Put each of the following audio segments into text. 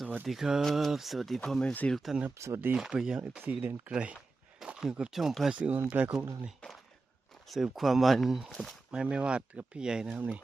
สวัสดีครับ สวัสดีพ่อแม่ซีทุกท่านครับ สวัสดีไปยังเอฟซีเดนไกลอยู่กับช่องพลายสิงห์พลายคุกนะครับนี่สืบความวันกับแม่ไม่วาดกับพี่ใหญ่นะครับนี่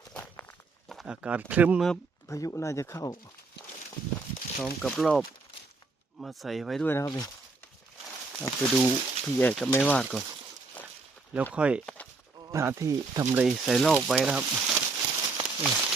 อากาศครึ้มนะครับพายุน่าจะเข้าพร้อมกับรอบมาใส่ไว้ด้วยนะครับนี่เราไปดูพี่ใหญ่กับแม่วาดก่อน แล้วค่อยหาที่ทำเลใส่รอบไว้นะครับ อืม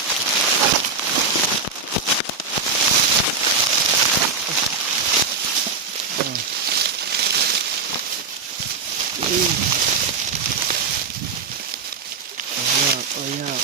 เอายาก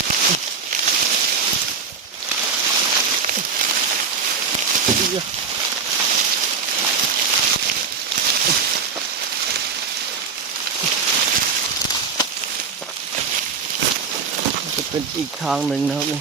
จะเป็นอีกทางหนึ่งนะครับนี่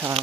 ทาง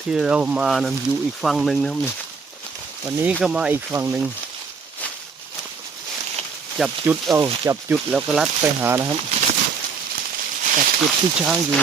ที่เรามานั้นอยู่อีกฝั่งหนึ่งนะครับนี่วันนี้ก็มาอีกฝั่งหนึ่ง จับจุดเอาจับจุดแล้วก็ลัดไปหานะครับ จับจุดที่ช้างอยู่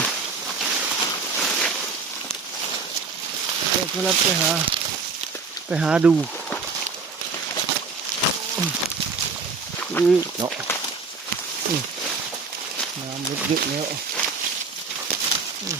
แล้วก็ลัดไปหา ไปหาดูอือเนาะน้ำลึกเยอะแล้วอืม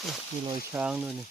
โอ้มีรอยช้างด้วยนี่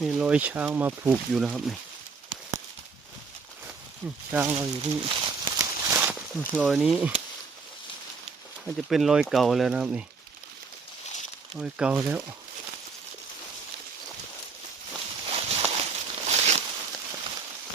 มีรอยช้างมาผูกอยู่นะครับนี่ช้างเราอยู่นี่รอยนี้น่าจะเป็นรอยเก่าแล้วนะครับนี่รอยเก่าแล้ว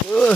เออ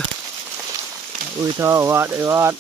อุ้ยท่อวัดไอ้วัด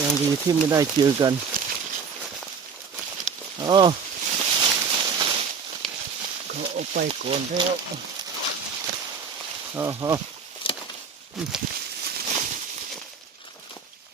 ยังดีที่ไม่ได้เจอกัน อ้เขาเอาไปก่อนแล้วอ๋อฮะ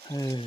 เออ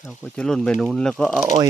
เราก็จะล่นไปนู้นแล้วก็เอาอ้อย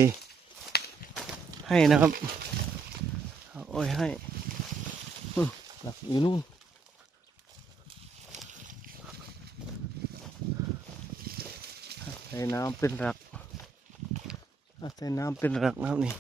ให้นะครับ เอาอ้อยให้หลักอยู่นู่น ใส่น้ำเป็นหลักใส่น้ำเป็นหลักนะครับนี่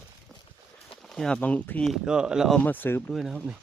หญ้าบางที่ก็เราเอามาเสิร์ฟด้วยนะครับนี่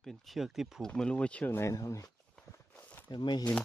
เป็นเชือกที่ผูกไม่รู้ว่าเชือกไหนนะครับนี่ยังไม่เห็น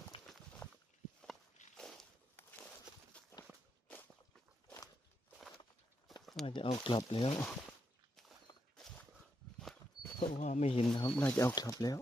น่าจะเอากลับแล้ว ราะว่าไม่เห็นนะครับ น่าจะเอากลับแล้ว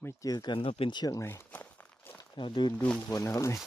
ไม่เจอกันว่าเป็นเชือกไหน เราเดินดูก่อนนะครับนี่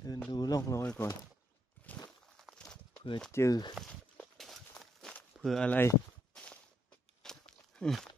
เดินดูล่องรอยก่อนเผื่อเจอเผื่ออะไร อืม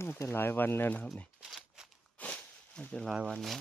น่าจะหลายวันแล้วนะครับนี่น่าจะหลายวันแล้ว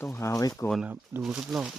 ต้องหาไว้ก่อนนะครับ ดูรอบ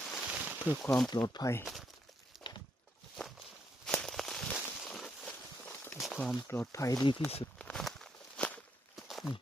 ๆเพื่อความปลอดภัย ความปลอดภัยดีที่สุดอืม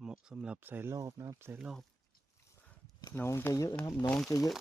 เหมาะสำหรับใส่รอบนะครับใส่รอบ น้องจะเยอะนะครับ น้องจะเยอะ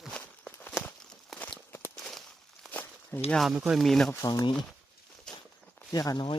หญ้าไม่ค่อยมีนะครับฝั่งนี้หญ้าน้อย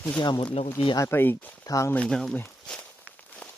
ถ้าหญ้าหมดเราก็จะย้ายไปอีกทางหนึ่งนะครับนี่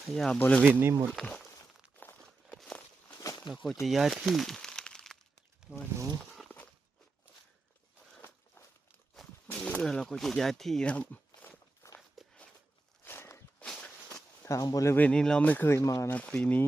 ถ้าหญ้าบริเวณนี้หมดเราก็จะย้ายที่น้อยหนูเออเราก็จะย้ายที่นะครับ ทางบริเวณนี้เราไม่เคยมานะปีนี้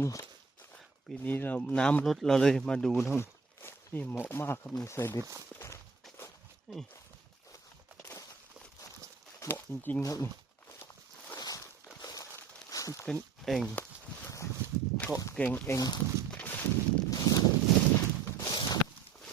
ปีนี้เราน้ำลดเราเลยมาดูนะครับนี่เหมาะมากครับนี่ใส่เบ็ดเหมาะจริงๆครับนี่เป็นเองเกาะเก่งเอง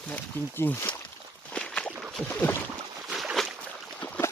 เหมาะจริงๆ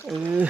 เออ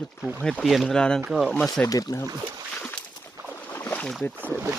จะ ผูกให้เตียนเวลานั้นก็มาใส่เบ็ดนะครับ ใส่เบ็ดใส่เบ็ด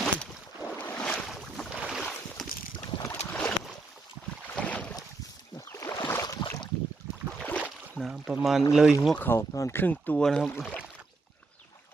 น้ำประมาณเลยหัวเข่าประมาณครึ่งตัวนะครับ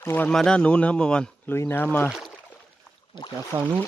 เมื่อวันมาด้านนู้นนะครับเมื่อวันลุยน้ำมามาจากฝั่งนู้น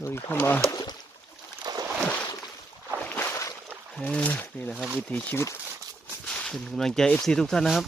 ลุยเข้ามาเออนี่แหละครับวิถีชีวิต เป็นกำลังใจเอฟซีทุกท่านนะครับ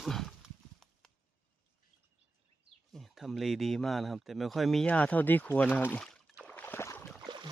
ทำเลดีมากนะครับ แต่ไม่ค่อยมีหญ้าเท่าที่ควรนะครับ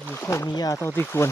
ไม่ค่อยมีหญ้าเท่าที่ควร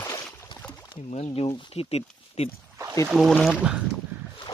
นี่เหมือนอยู่ที่ติดติดติดมูนะครับ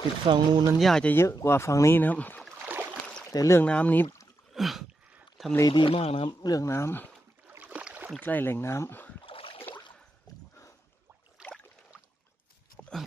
ติดฝั่งมูนั้นหญ้าจะเยอะกว่าฝั่งนี้นะครับ แต่เรื่องน้ำนี้ทำเลดีมากนะครับ เรื่องน้ำมันใกล้แหล่งน้ำ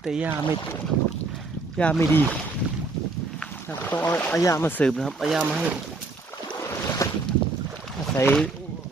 แต่หญ้าไม่ ยาไม่ดีต้องเอาอายามาสืบนะครับอายามาให้อาศัย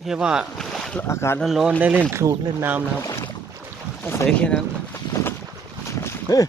แค่ว่าอากาศร้อนๆได้เล่นครูนเล่นน้ำนะครับอาศัยแค่นั้นเฮ้ย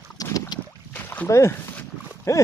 ไปเฮ้ย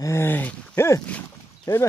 เฮ้ยเฮ้ยเฮ้ยไป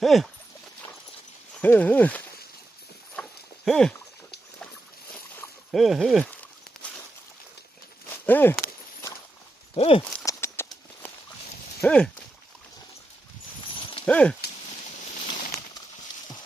เฮ้ยเฮ้ยเฮ้ยเฮ้ยเฮ้ย เฮ้ยเฮ้ยเฮ้ย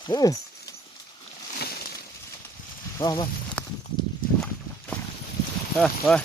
เฮ้ยเฮ้ยเฮ้ยมามาเฮ้ยเฮ้ย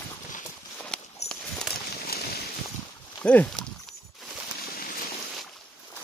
เฮ้ย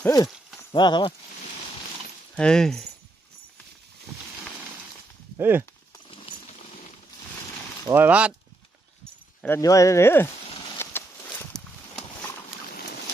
เฮ้ย มาทำ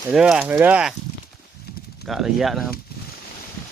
ไมเฮ้ยเฮ้ยโอ้ยบาดดันย้อยเลยนี่ไปเรื่อยไปเรื่อยกะระยะนะครับ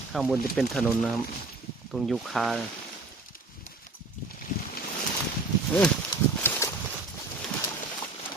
ข้างบนจะเป็นถนนนะครับ ตรงยูคานะเออ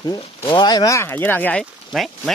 เออโอ้ยมายืนหนักใหญ่ไหมไหม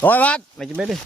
โอ้ยวัดไหนจะไม่ได้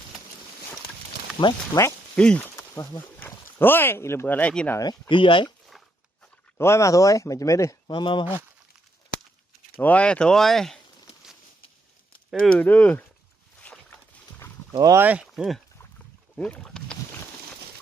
ไหมไหมกี่มามาโอ้ยอีระเบิดอะไรที่ไหนไหมกี่ใหญ่โอ้ยมาโอ้ยไหนจะไม่ได้มามามา thôi thôi đưa đưa rồi Ừ. Ừ.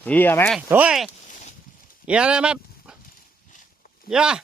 đi à mẹ thôi đi ra đây mẹ ra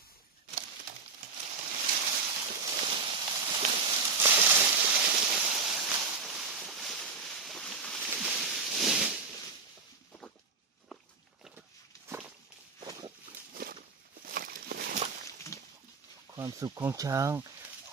ความสุขของช้าง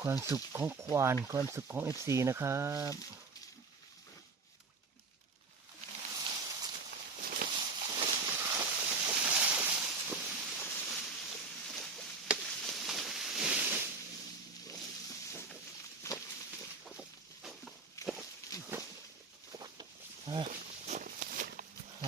ความสุขของควาน ความสุขของเอฟซีนะครับ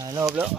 ายรอบแล้ว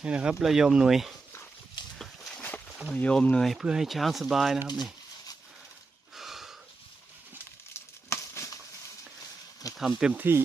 นี่นะครับระยมหน่วยโยมเหนื่อยเพื่อให้ช้างสบายนะครับนี่ทำเต็มที่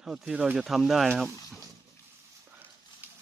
เท่าที่เราจะทำได้นะครับ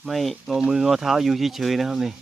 ไม่งอมืองอเท้าอยู่เฉยๆนะครับนี่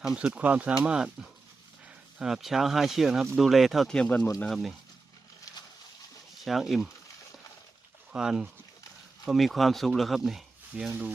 ทำสุดความสามารถสำหรับช้างห้าเชือกนะครับ ดูแลเท่าเทียมกันหมดนะครับนี่ช้างอิ่มควาน ก็มีความสุขแล้วครับนี่เลี้ยงดู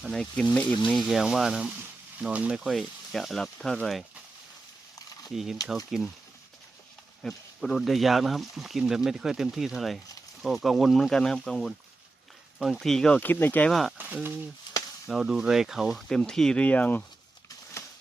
อันไหนกินไม่อิ่มนี่แสดงว่านะครับ นอนไม่ค่อยจะหลับเท่าไหร่ที่เห็นเขากินแบบรดอยากนะครับ กินแบบไม่ค่อยเต็มที่เท่าไหร่ก็กังวลเหมือนกันนะครับ กังวล บางทีก็คิดในใจว่าเออเราดูแลเขาเต็มที่หรือยัง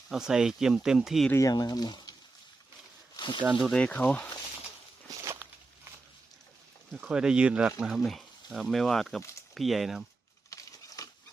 เราใส่เจียมเต็มที่หรือยังนะครับนี่ในการดูแลเขาไม่ค่อยได้ยืนหลักนะครับนี่ ครับไม่วาดกับพี่ใหญ่นะครับ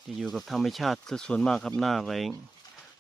จะอยู่กับธรรมชาติส่วนมากครับหน้าแรง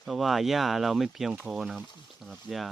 เพราะว่าหญ้าเราไม่เพียงพอนะครับสำหรับหญ้า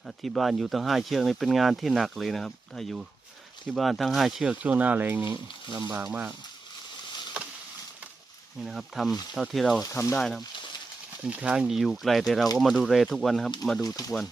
ถ้าที่บ้านอยู่ตั้งห้าเชือกนี่เป็นงานที่หนักเลยนะครับ ถ้าอยู่ที่บ้านทั้งห้าเชือกช่วงหน้าแรงนี้ลำบากมาก นี่นะครับทำเท่าที่เราทำได้นะครับถึงทางอยู่ไกลแต่เราก็มาดูแลทุกวันครับ มาดูทุกวัน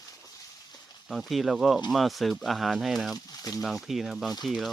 บางที่เราก็มาเสิร์ฟอาหารให้นะครับ เป็นบางที่นะครับบางที่เรา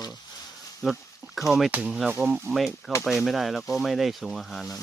รถ เข้าไม่ถึงเราก็ไม่เข้าไปไม่ได้เราก็ไม่ได้ส่งอาหารนะ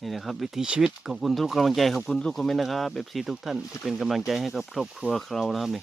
นี่นะครับ วิถีชีวิตขอบคุณทุกกำลังใจขอบคุณทุกคอมเมนต์นะครับเอฟซีทุกท่านที่เป็นกำลังใจให้กับครอบครัวเรานะครับนี่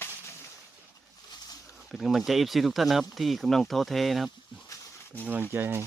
เป็นกำลังใจเอฟซีทุกท่านนะครับ ที่กำลังท้อแท้นะครับ เป็นกำลังใจให้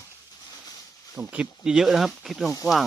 ต้องคิดเยอะๆนะครับ คิดกว้าง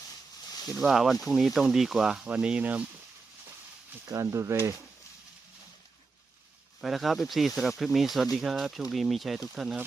ๆคิดว่าวันพรุ่งนี้ต้องดีกว่าวันนี้นะครับ การดูแล ไปแล้วครับ FC สำหรับคลิปนี้ สวัสดีครับ โชคดีมีชัยทุกท่านครับ